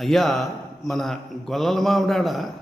అయ్యా మన గొల్లల మామిడాడ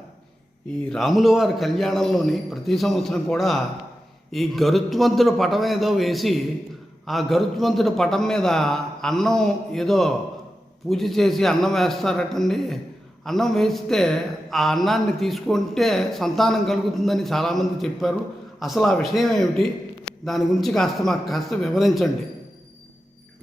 ఈ రాముల వారి కళ్యాణంలోని ప్రతి సంవత్సరం కూడా ఈ గరుత్మంతుడు పటం ఏదో వేసి ఆ గరుత్మంతుడి పటం మీద అన్నం ఏదో పూజ చేసి అన్నం వేస్తారటండి. అన్నం వేస్తే ఆ అన్నాన్ని తీసుకుంటే సంతానం కలుగుతుందని చాలామంది చెప్పారు. అసలు ఆ విషయం ఏమిటి? దాని గురించి కాస్త మాకు కాస్త వివరించండి.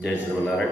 జై శ్రీమన్నారాయణ.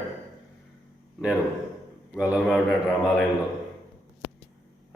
నేను గొల్లమావిడ రామాలయంలో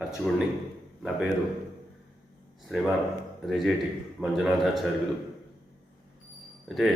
అర్చకుడిని నా పేరు శ్రీమాన్ రెజేటి మంజునాథాచార్యులు. అయితే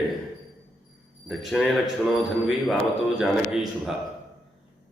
దక్షిణే లక్ష్మణోధన్వి వామతో జానకీ శుభ.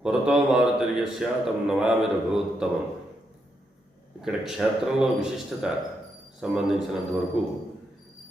పురతో మారుతిర్యస్య తం నమామి రఘుత్తమం. ఇక్కడ క్షేత్రంలో విశిష్టత సంబంధించినంతవరకు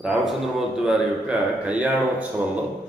రామచంద్రమూర్తి వారి యొక్క కళ్యాణోత్సవంలో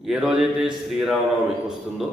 ఏ రోజైతే శ్రీరామనవమి వస్తుందో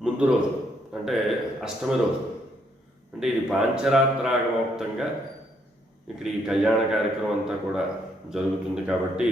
ముందు రోజు అంటే అష్టమి రోజు అంటే ఇది పాంచరాత్రాగమోక్తంగా ఇక్కడ ఈ కళ్యాణ కార్యక్రమం అంతా కూడా జరుగుతుంది కాబట్టి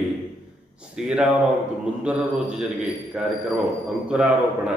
శ్రీరామనవమికి ముందర రోజు జరిగే కార్యక్రమం అంకురారోపణ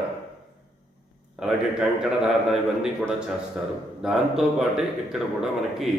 అలాగే కంకణ ధారణ ఇవన్నీ కూడా చేస్తారు. దాంతోపాటే ఇక్కడ కూడా మనకి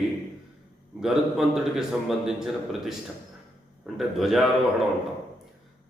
గరుత్మంతుడికి సంబంధించిన ప్రతిష్ట అంటే ధ్వజారోహణం అంటాం.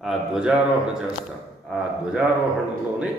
ఆ ధ్వజారోహణ చేస్తాం. ఆ ధ్వజారోహణలోనే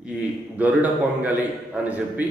ఈ గరుడ పొంగలి అని చెప్పి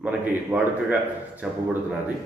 మనకి వాడుకగా చెప్పబడుతున్నది.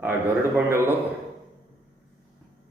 ఆ గరుడ పొంగల్లో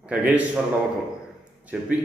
ఖగేశ్వర నవకం చెప్పి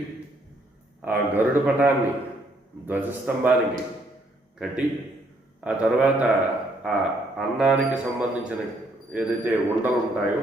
ఆ గరుడ పటాన్ని ధ్వజస్తంభానికి కట్టి ఆ తర్వాత ఆ అన్నానికి సంబంధించిన ఏదైతే ఉండలు ఉంటాయో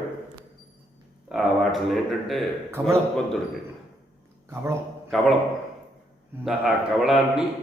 ఆ వాటిని ఏంటంటే కమలం. కవళం. ఆ కవళాన్ని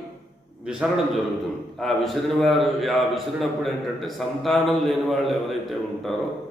విసరడం జరుగుతుంది. ఆ విసిరిన వారు ఆ విసిరినప్పుడు ఏంటంటే సంతానం లేని వాళ్ళు ఎవరైతే ఉంటారో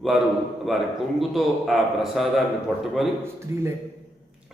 వారు వారి కొంగుతో ఆ ప్రసాదాన్ని పట్టుకొని స్త్రీలే.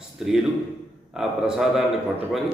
స్త్రీలు ఆ ప్రసాదాన్ని పట్టుకొని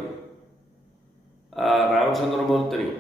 ఆ రామచంద్రమూర్తిని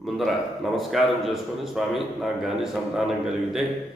ముందర నమస్కారం చేసుకొని స్వామి నాకు కానీ సంతానం కలిగితే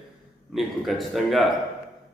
నీకు ఖచ్చితంగా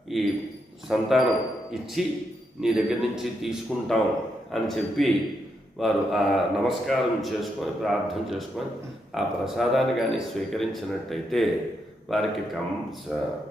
ఈ సంతానం ఇచ్చి నీ దగ్గర నుంచి తీసుకుంటాం అని చెప్పి వారు ఆ నమస్కారం చేసుకొని ప్రార్థన చేసుకొని ఆ ప్రసాదాన్ని కానీ స్వీకరించినట్టయితే వారికి కం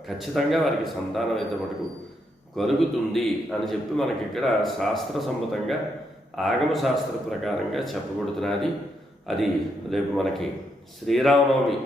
ఖచ్చితంగా వారికి సంతానం అయితే మటుకు కలుగుతుంది అని చెప్పి మనకి ఇక్కడ శాస్త్ర సమ్మతంగా ఆగమ శాస్త్ర ప్రకారంగా చెప్పబడుతున్నది. అది రేపు మనకి శ్రీరామనవమి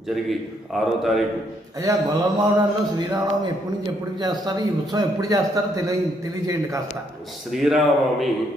జరిగి ఆరో తారీఖు. అయ్యా గొల్లమావడంలో శ్రీరామనవమి ఎప్పటి నుంచి ఎప్పుడు చేస్తారు? ఈ ఉత్సవం ఎప్పుడు చేస్తారో? తెలియ తెలియజేయండి కాస్త. శ్రీరామనవమి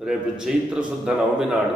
రేపు చైత్ర శుద్ధ నవమి నాడు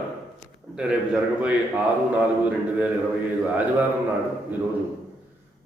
అంటే రేపు జరగబోయే ఆరు నాలుగు రెండు వేల ఇరవై ఐదు ఆదివారం నాడు ఈరోజు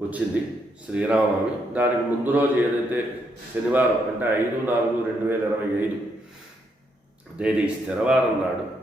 వచ్చింది శ్రీరామనవమి. దానికి ముందు రోజు ఏదైతే శనివారం అంటే ఐదు నాలుగు రెండు వేల ఇరవై ఐదు తేదీ స్థిరవారం నాడు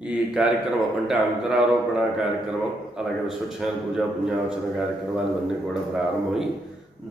ఈ కార్యక్రమం అంటే అంకురారోపణ కార్యక్రమం అలాగే విశ్వక్షేణ పూజా పుణ్యార్చన కార్యక్రమాలు ఇవన్నీ కూడా ప్రారంభమై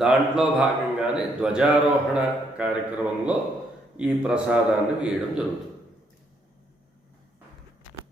దాంట్లో భాగంగానే ధ్వజారోహణ కార్యక్రమంలో ఈ ప్రసాదాన్ని వేయడం జరుగుతుంది.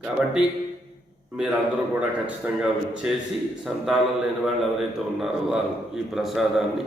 కాబట్టి మీరందరూ కూడా ఖచ్చితంగా వచ్చేసి సంతానం లేని వాళ్ళు ఎవరైతే ఉన్నారో వారు ఈ ప్రసాదాన్ని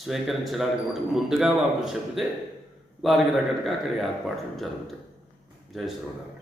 స్వీకరించడానికి కూడా ముందుగా మాకు చెబితే వారికి తగ్గట్టుగా అక్కడ ఏర్పాట్లు జరుగుతాయి. జై శ్రీరామ్.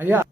అయ్యా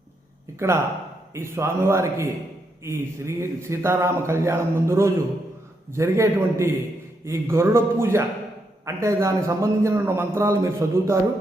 ఇక్కడ ఈ స్వామివారికి ఈ శ్రీ సీతారామ కళ్యాణం ముందు రోజు జరిగేటువంటి ఈ గరుడ పూజ అంటే దానికి సంబంధించిన మంత్రాలు మీరు చదువుతారు.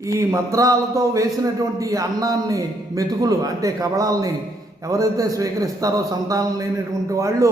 ఈ మంత్రాలతో వేసినటువంటి అన్నాన్ని మెతుకులు అంటే కబళాలని ఎవరైతే స్వీకరిస్తారో సంతానం లేనటువంటి వాళ్ళు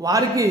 వారికి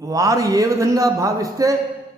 వారు ఏ విధంగా భావిస్తే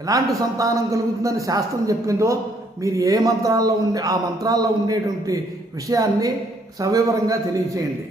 ఎలాంటి సంతానం కలుగుతుందని శాస్త్రం చెప్పిందో మీరు ఏ మంత్రాల్లో ఉండే ఆ మంత్రాల్లో ఉండేటువంటి విషయాన్ని సవివరంగా తెలియచేయండి.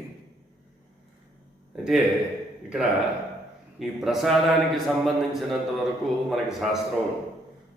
అయితే ఇక్కడ ఈ ప్రసాదానికి సంబంధించినంత వరకు మనకి శాస్త్రం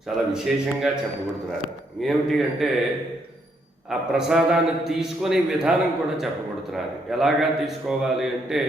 చాలా విశేషంగా చెప్పబడుతున్నారు. ఏమిటి అంటే ఆ ప్రసాదాన్ని తీసుకునే విధానం కూడా చెప్పబడుతున్నారు. ఎలాగా తీసుకోవాలి అంటే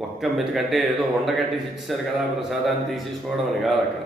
ఒక్క మెతుకంటే ఏదో ఉండగట్టేసి ఇచ్చారు కదా ప్రసాదాన్ని తీసేసుకోవడం అని కాదు అక్కడ.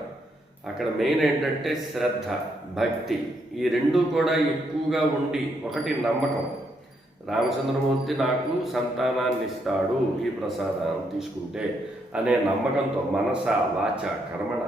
అక్కడ మెయిన్ ఏంటంటే శ్రద్ధ భక్తి. ఈ రెండు కూడా ఎక్కువగా ఉండి ఒకటి నమ్మకం. రామచంద్రమూర్తి నాకు సంతానాన్ని ఇస్తాడు ఈ ప్రసాదాన్ని తీసుకుంటే అనే నమ్మకంతో మనస వాచ కర్మణ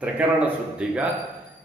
త్రికరణ శుద్ధిగా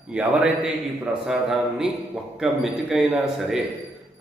ఎవరైతే ఈ ప్రసాదాన్ని ఒక్క మెతికైనా సరే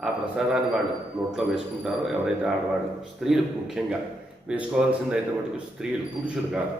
ఆ ప్రసాదాన్ని వాళ్ళు నోట్లో వేసుకుంటారో ఎవరైతే ఆడవాళ్ళు స్త్రీలు ముఖ్యంగా వేసుకోవాల్సిందైతే మటుకు స్త్రీలు పురుషులు కాదు.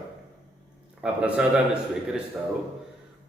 ఆ ప్రసాదాన్ని స్వీకరిస్తారో.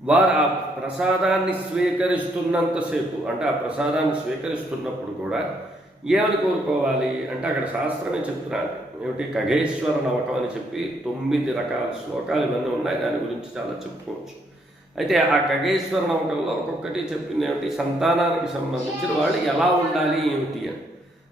వారు ఆ ప్రసాదాన్ని స్వీకరిస్తున్నంతసేపు అంటే ఆ ప్రసాదాన్ని స్వీకరిస్తున్నప్పుడు కూడా ఏమని కోరుకోవాలి అంటే అక్కడ శాస్త్రమే చెప్తున్నాను ఏమిటి? ఖగేశ్వర నవకం అని చెప్పి తొమ్మిది రకాల శ్లోకాలు ఇవన్నీ ఉన్నాయి. దాని గురించి చాలా చెప్పుకోవచ్చు. అయితే ఆ ఖగేశ్వర నవకంలో ఒక్కొక్కటి చెప్పింది ఏమిటి? సంతానానికి సంబంధించిన వాళ్ళు ఎలా ఉండాలి ఏమిటి అని.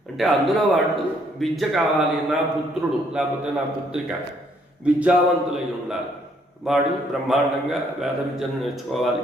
అంటే అందులో వాళ్ళు విద్య కావాలి నా పుత్రుడు లేకపోతే నా పుత్రిక విద్యావంతులై ఉండాలి. వాడు బ్రహ్మాండంగా వేద విద్యను నేర్చుకోవాలి.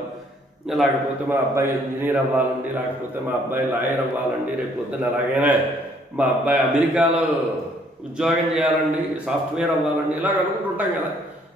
లేకపోతే మా అబ్బాయి ఇంజనీర్ అవ్వాలండి లేకపోతే మా అబ్బాయి లాయర్ అవ్వాలండి రేపు పొద్దున అలాగైనా మా అబ్బాయి అమెరికాలో ఉద్యోగం చేయాలండి సాఫ్ట్వేర్ అవ్వాలండి ఇలాగ అనుకుంటుంటాం కదా.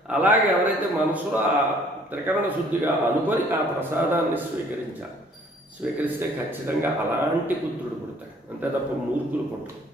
అలాగే ఎవరైతే మనసులో ఆ త్రికరణ శుద్ధిగా అనుకొని ఆ ప్రసాదాన్ని స్వీకరించాలి. స్వీకరిస్తే ఖచ్చితంగా అలాంటి పుత్రుడు పుడతాడు. అంతే తప్ప మూర్ఖులు పుట్టరు.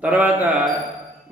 తర్వాత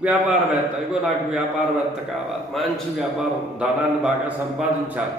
వ్యాపారవేత్త. ఇగో నాకు వ్యాపారవేత్త కావాలి. మంచి వ్యాపారం ధనాన్ని బాగా సంపాదించాలి.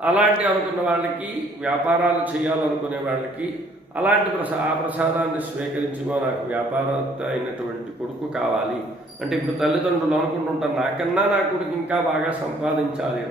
అలాంటి అనుకున్న వాళ్ళకి వ్యాపారాలు చేయాలనుకునే వాళ్ళకి అలాంటి ప్రసా ఆ ప్రసాదాన్ని స్వీకరించుకో నాకు వ్యాపారవేత్త అయినటువంటి కొడుకు కావాలి. అంటే ఇప్పుడు తల్లిదండ్రులు అనుకుంటుంటారు నాకన్నా నా కొడుకు ఇంకా బాగా సంపాదించాలి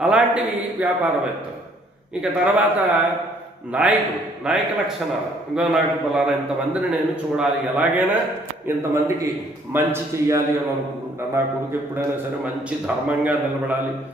అలాంటివి వ్యాపారవేత్త ఇక తర్వాత నాయకుడు నాయక లక్షణాలు. ఇంకా నాకు పలానా ఇంతమందిని నేను చూడాలి. ఎలాగైనా ఇంతమందికి మంచి చెయ్యాలి అని అనుకుంటా నా కొడుకు ఎప్పుడైనా సరే మంచి ధర్మంగా నిలబడాలి.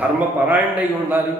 ధర్మపరాయణ అయి ఉండాలి.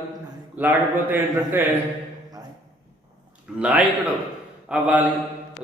లేకపోతే ఏంటంటే నాయకుడు అవ్వాలి.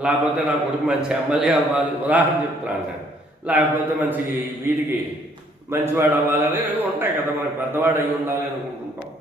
లేకపోతే నా కొడుకు మంచి ఎమ్మెల్యే అవ్వాలి. ఉదాహరణ చెప్తున్నాను నేను లేకపోతే మంచి వీరికి మంచివాడు అవ్వాలని అనేవి ఉంటాయి కదా. మనకు పెద్దవాడు అయి ఉండాలి అనుకుంటుంటాం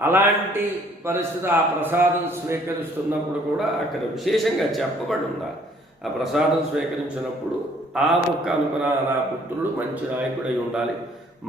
అలాంటి పరిస్థితి ఆ ప్రసాదం స్వీకరిస్తున్నప్పుడు కూడా అక్కడ విశేషంగా చెప్పబడి ఉండాలి. ఆ ప్రసాదం స్వీకరించినప్పుడు ఆ ముక్క అనుకున్న నా పుత్రుడు మంచి నాయకుడై ఉండాలి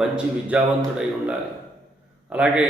మంచి విద్యావంతుడై ఉండాలి. అలాగే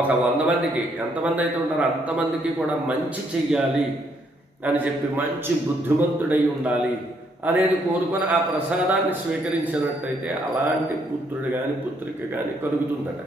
ఒక వంద మందికి ఎంతమంది అయితే ఉంటారో అంతమందికి కూడా మంచి చెయ్యాలి అని చెప్పి మంచి బుద్ధిమంతుడై ఉండాలి అనేది కోరుకొని ఆ ప్రసాదాన్ని స్వీకరించినట్టయితే అలాంటి పుత్రుడు కానీ పుత్రిక కానీ కలుగుతుందట.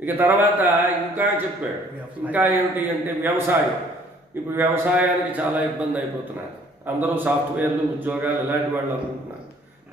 ఇక తర్వాత ఇంకా చెప్పాడు. ఇంకా ఏమిటి అంటే వ్యవసాయం. ఇప్పుడు వ్యవసాయానికి చాలా ఇబ్బంది అయిపోతున్నారు. అందరూ సాఫ్ట్వేర్లు ఉద్యోగాలు ఇలాంటి వాళ్ళు అనుకుంటున్నారు.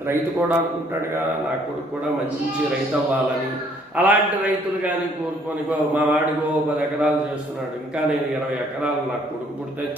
రైతు కూడా అనుకుంటాడు కదా నా కొడుకు కూడా మంచి రైతు అవ్వాలని. అలాంటి రైతులు కానీ కోరుకొని "గో, మా వాడిగో పది ఎకరాలు చేస్తున్నాడు. ఇంకా నేను ఇరవై ఎకరాలు నా కొడుకు పుడితే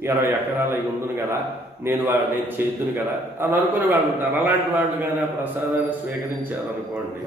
ఇరవై ఎకరాలు అయి ఉండును కదా నేను నేను చేతును కదా అని అనుకుని వాళ్ళు ఉంటారు. అలాంటి వాళ్ళు కానీ ఆ ప్రసాదాన్ని స్వీకరించారనుకోండి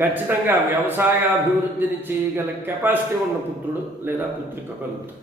ఖచ్చితంగా వ్యవసాయ అభివృద్ధిని చేయగల కెపాసిటీ ఉన్న పుత్రుడు లేదా పుత్రిక కలుగుతాడు.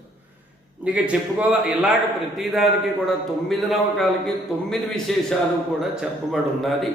ఇక చెప్పుకోవాలి ఇలాగ ప్రతిదానికి కూడా తొమ్మిది నవకాలకి తొమ్మిది విశేషాలు కూడా చెప్పబడి ఉన్నది.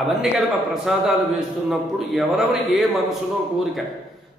అవన్నీ కలిపి ఆ ప్రసాదాలు వేస్తున్నప్పుడు ఎవరెవరు ఏ మనసులో కోరిక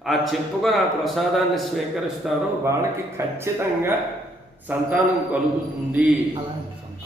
ఆ చెప్పుకొని ఆ ప్రసాదాన్ని స్వీకరిస్తారో వాళ్ళకి ఖచ్చితంగా సంతానం కలుగుతుంది.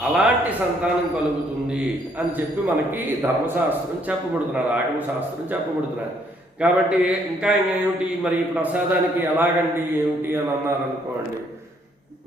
అలాంటి సంతానం కలుగుతుంది అని చెప్పి మనకి ధర్మశాస్త్రం చెప్పబడుతున్నారు ఆగమ శాస్త్రం చెప్పబడుతున్నారు. కాబట్టి ఇంకా ఏమిటి మరి ఈ ప్రసాదానికి ఎలాగండి ఏమిటి అని అన్నారనుకోండి.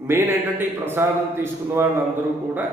మెయిన్ ఏంటంటే ఈ ప్రసాదం తీసుకున్న వాళ్ళందరూ కూడా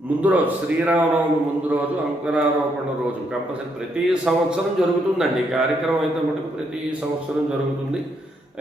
ముందు రోజు శ్రీరామనవమి ముందు రోజు అంకురారోపణ రోజు కంపల్సరీ ప్రతి సంవత్సరం జరుగుతుందండి. కార్యక్రమం అయితే మటుకు ప్రతి సంవత్సరం జరుగుతుంది.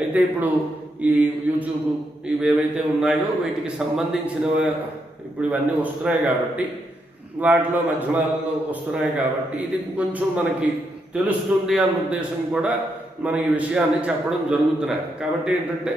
అయితే ఇప్పుడు ఈ యూట్యూబ్ ఇవి ఏవైతే ఉన్నాయో వీటికి సంబంధించిన ఇప్పుడు ఇవన్నీ వస్తున్నాయి కాబట్టి వాటిలో మధ్యమాలలో వస్తున్నాయి కాబట్టి ఇది కొంచెం మనకి తెలుస్తుంది అన్న ఉద్దేశం కూడా మన ఈ విషయాన్ని చెప్పడం జరుగుతున్నాయి కాబట్టి ఏంటంటే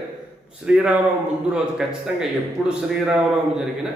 శ్రీరామనవమి ముందు రోజు ఖచ్చితంగా ఎప్పుడు శ్రీరామనవమి జరిగినా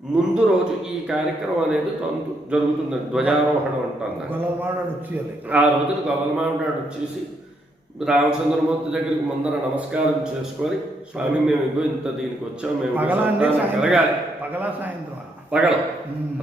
ముందు రోజు ఈ కార్యక్రమం అనేది జరుగుతుంది. ధ్వజారోహణం అంటాం ఆ రోజున గొల్లమామిడాడు వచ్చేసి రామచంద్రమూర్తి దగ్గరికి ముందర నమస్కారం చేసుకొని స్వామి మేము ఇగో ఇంత దీనికి వచ్చాం మేము కలగాలి. పగలా సాయంత్రం. పగల.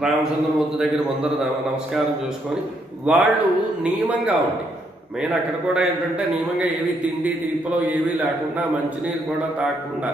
రామచంద్రమూర్తి దగ్గర ముందర నమ- నమస్కారం చేసుకొని వాళ్ళు నియమంగా ఉండి మెయిన్ అక్కడ కూడా ఏంటంటే నియమంగా ఏవి తిండి తీపలో ఏవి లేకుండా మంచినీరు కూడా తాగకుండా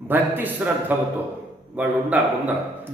భక్తి శ్రద్ధలతో వాళ్ళు ఉండాలి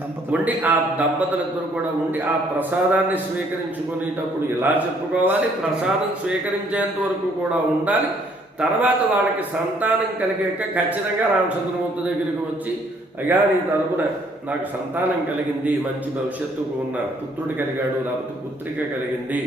దంపతులు. ఉండి ఆ దంపతులిద్దరు కూడా ఉండి ఆ ప్రసాదాన్ని స్వీకరించుకునేటప్పుడు ఇలా చెప్పుకోవాలి ప్రసాదం స్వీకరించేంత వరకు కూడా ఉండాలి. తర్వాత వాళ్ళకి సంతానం కలిగాక ఖచ్చితంగా రామచంద్రమూర్తి దగ్గరికి వచ్చి అయ్యా నీ తరపున నాకు సంతానం కలిగింది మంచి భవిష్యత్తుకు ఉన్న పుత్రుడు కలిగాడు లేకపోతే పుత్రిక కలిగింది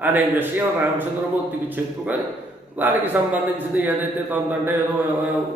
అనే విషయం రామచంద్రమూర్తికి చెప్పుకొని వాళ్ళకి సంబంధించింది ఏదైతే తొందంటే ఏదో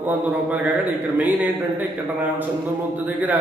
వంద రూపాయలు కాకుండా ఇక్కడ మెయిన్ ఏంటంటే ఇక్కడ రామచంద్రమూర్తి దగ్గర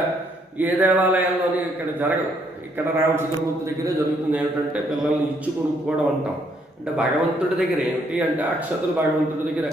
ఏ దేవాలయంలోని ఇక్కడ జరగదు. ఇక్కడ రామచంద్రమూర్తి దగ్గర జరుగుతుంది. ఏమిటంటే పిల్లల్ని ఇచ్చి కొనుక్కోవడం అంటాం. అంటే భగవంతుడి దగ్గర ఏమిటి అంటే అక్షతులు భగవంతుడి దగ్గర.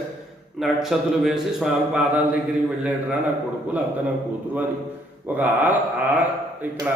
నక్షత్రులు వేసి స్వామి పాదాల దగ్గరికి వెళ్ళాడురా నా కొడుకు లేకపోతే నా కూతురు అని ఒక ఆ- ఇక్కడ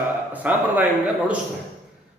సాంప్రదాయంగా నడుస్తుంది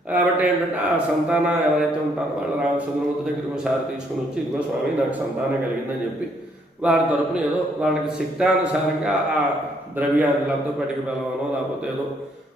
కాబట్టి ఏంటంటే ఆ సంతానం ఎవరైతే ఉంటారో వాళ్ళు రామచంద్రమూర్తి దగ్గరికి ఒకసారి తీసుకుని వచ్చి ఇదిగో స్వామి నాకు సంతానం కలిగిందని చెప్పి వారి తరపున ఏదో వాళ్ళకి శక్తానుసారంగా ఆ ద్రవ్యాన్ని లేకపోతే పటికి బెల్లమనో లేకపోతే ఏదో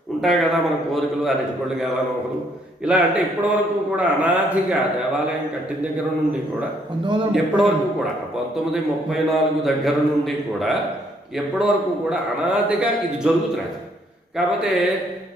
ఉంటాయి కదా మన కోరికలు అరటిపళ్ళు గెలనోకలు ఇలా అంటే ఇప్పటి వరకు కూడా అనాదిగా దేవాలయం కట్టిన దగ్గర నుండి కూడా ఎప్పటి వరకు కూడా పంతొమ్మిది ముప్పై నాలుగు దగ్గర నుండి కూడా ఎప్పటి వరకు కూడా అనాదిగా ఇది జరుగుతున్నది. కాకపోతే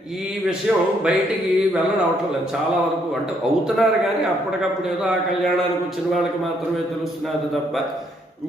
ఈ విషయం బయటికి వెళ్ళడం అవటం లేదు. చాలా వరకు అంటే అవుతున్నారు కానీ అప్పటికప్పుడు ఏదో ఆ కళ్యాణానికి వచ్చిన వాళ్ళకి మాత్రమే తెలుస్తున్నది తప్ప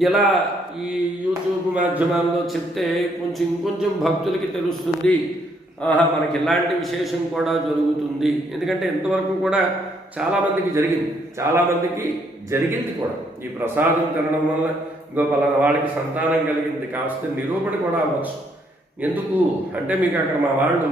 ఇలా ఈ యూట్యూబ్ మాధ్యమాల్లో చెప్తే కొంచెం ఇంకొంచెం భక్తులకి తెలుస్తుంది. ఆహా మనకి ఇలాంటి విశేషం కూడా జరుగుతుంది. ఎందుకంటే ఇంతవరకు కూడా చాలామందికి జరిగింది. చాలామందికి జరిగింది కూడా. ఈ ప్రసాదం తినడం వల్ల ఇంకో పలానా సంతానం కలిగింది. కాస్త నిరూపణ కూడా అవ్వచ్చు. ఎందుకు? అంటే మీకు అక్కడ మా వాళ్ళు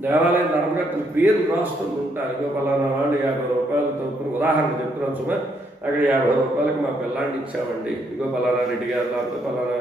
దేవాలయం ధర్మకర్తల పేరు రాస్తుంది ఉంటారు. ఇంకో పలానా వాళ్ళు యాభై రూపాయలు తప్పుకుని ఉదాహరణ చెప్తున్నాను సుమా అక్కడ యాభై రూపాయలకి మా పిల్లాన్ని ఇచ్చామండి. ఇంకో పలానా రెడ్డి గారు లేకపోతే పలానా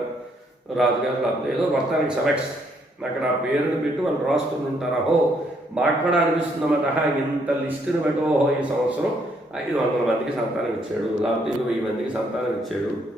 రాజుగారు లేకపోతే ఏదో మొత్తానికి సెలెక్ట్స్. అక్కడ ఆ పేరుని పెట్టి వాళ్ళు రాస్తుంటారు అహో మాకు కూడా అనిపిస్తుందన్నమాట ఇంత లిస్టుని బట్టి ఓహో ఈ సంవత్సరం ఐదు వందల మందికి సంతానం ఇచ్చాడు. లేకపోతే ఇంకో వెయ్యి మందికి సంతానం ఇచ్చాడు.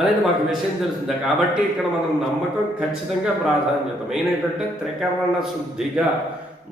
అనేది మాకు విషయం తెలిసింది కాబట్టి ఇక్కడ మనం నమ్మకం ఖచ్చితంగా ప్రాధాన్యత మెయిన్ ఏంటంటే త్రికరణ శుద్ధిగా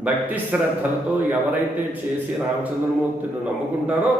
భక్తి శ్రద్ధలతో ఎవరైతే చేసి రామచంద్రమూర్తిని నమ్ముకుంటారో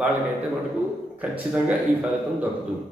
వాళ్ళకైతే మనకు ఖచ్చితంగా ఈ ఫలితం దక్కుతుంది.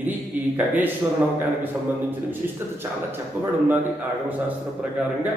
ఇది ఈ ఖగేశ్వర నమ్మకానికి సంబంధించిన విశిష్టత చాలా చెప్పబడి ఉన్నది ఆగమశాస్త్ర ప్రకారంగా.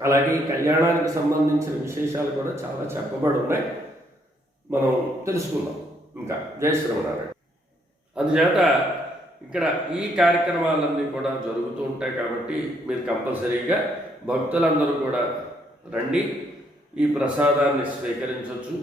అలాగే ఈ కళ్యాణానికి సంబంధించిన విశేషాలు కూడా చాలా చెప్పబడి ఉన్నాయి. మనం తెలుసుకుందాం. ఇంకా జయ శ్రీమనారాయణ అందుచేత ఇక్కడ ఈ కార్యక్రమాలన్నీ కూడా జరుగుతూ ఉంటాయి కాబట్టి మీరు కంపల్సరీగా భక్తులందరూ కూడా రండి ఈ ప్రసాదాన్ని స్వీకరించవచ్చు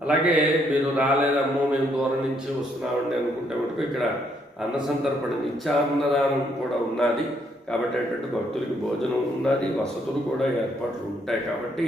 అలాగే మీరు రాలేదమ్మో మేము దూరం నుంచి వస్తున్నామండి అనుకుంటే మటుకు ఇక్కడ అన్న సంతర్పణ నిత్యాన్నదానం కూడా ఉన్నది. కాబట్టి ఏంటంటే భక్తులకి భోజనం ఉన్నది వసతులు కూడా ఏర్పాట్లు ఉంటాయి కాబట్టి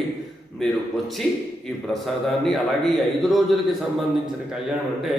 మీరు వచ్చి ఈ ప్రసాదాన్ని అలాగే ఈ ఐదు రోజులకి సంబంధించిన కళ్యాణం అంటే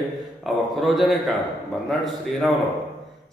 ఆ ఒక్కరోజనే కాదు. మర్నాడు శ్రీరామనవమి.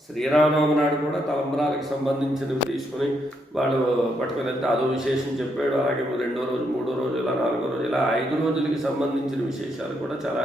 శ్రీరామనవమి నాడు కూడా తలంబరాలకు సంబంధించినవి తీసుకుని వాళ్ళు పట్టుకుని వెళ్తే అదో విశేషం చెప్పాడు. అలాగే రెండో రోజు మూడో రోజు ఇలా నాలుగో రోజు ఇలా ఐదు రోజులకి సంబంధించిన విశేషాలు కూడా చాలా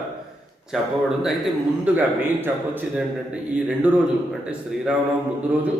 చెప్పబడింది. అయితే ముందుగా మెయిన్ చెప్పొచ్చేది ఏంటంటే ఈ రెండు రోజులు అంటే శ్రీరామనవమి ముందు రోజు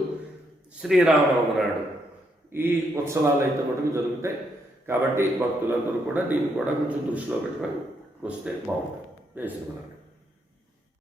శ్రీరామనవమి నాడు ఈ ఉత్సవాలు అయితే మటుకు జరుగుతాయి. కాబట్టి భక్తులందరూ కూడా దీన్ని కూడా కొంచెం దృష్టిలో పెట్టుకొని వస్తే బాగుంటుంది. వేసుకున్నారు